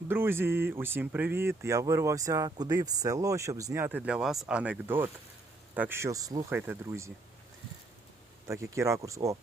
Друзі, усім привіт! Я вирвався куди в село, щоб зняти для вас анекдот. Так що слухайте, друзі. Так, який ракурс? О.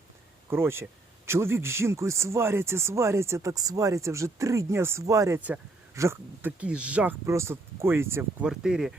Коротше, чоловік з жінкою сваряться, сваряться, так сваряться, вже три дня сваряться. Жах, такий жах просто коїться в квартирі.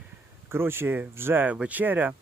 Коротше, вже вечеря.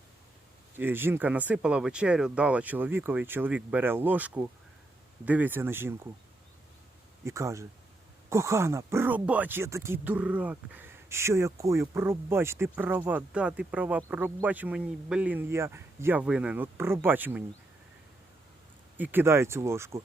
Е, Жінка насипала вечерю, дала чоловікові, чоловік бере ложку, дивиться на жінку і каже. Кохана, пробач, я такий дурак. Що якою? Пробач, ти права, да, ти права, пробач мені, блін, я, я винен, от пробач мені. І кидає цю ложку.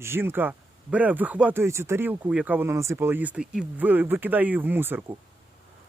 Жінка бере, вихватує цю тарілку, яка вона насипала їсти, і викидає її в мусорку.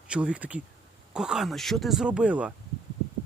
Чоловік такий, кохана, що ти зробила?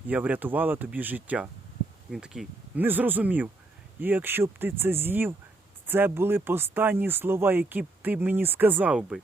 Я врятувала тобі життя. Він такий, не зрозумів. І якщо б ти це з'їв, це були останні слова, які б ти мені сказав би.